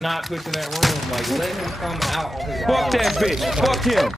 not pushing that room. Like, let him come out Fuck that bitch. Fuck him.